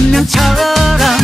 운명처럼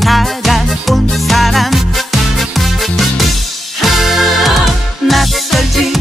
다가온 사람. 낯설지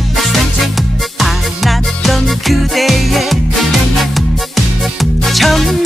않았던 그대의 처음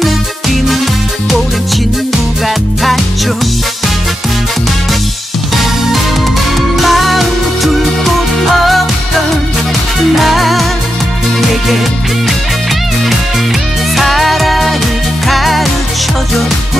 느낌 오랜 친구 같았죠. 마음 둘곳 없던 나에게 사랑을 가르쳐줬고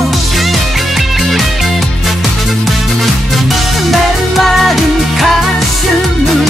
메마른 가슴을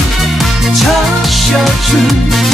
적셔준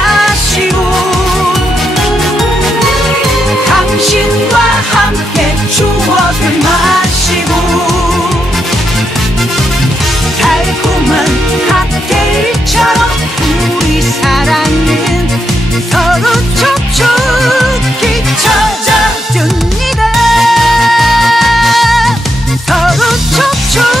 true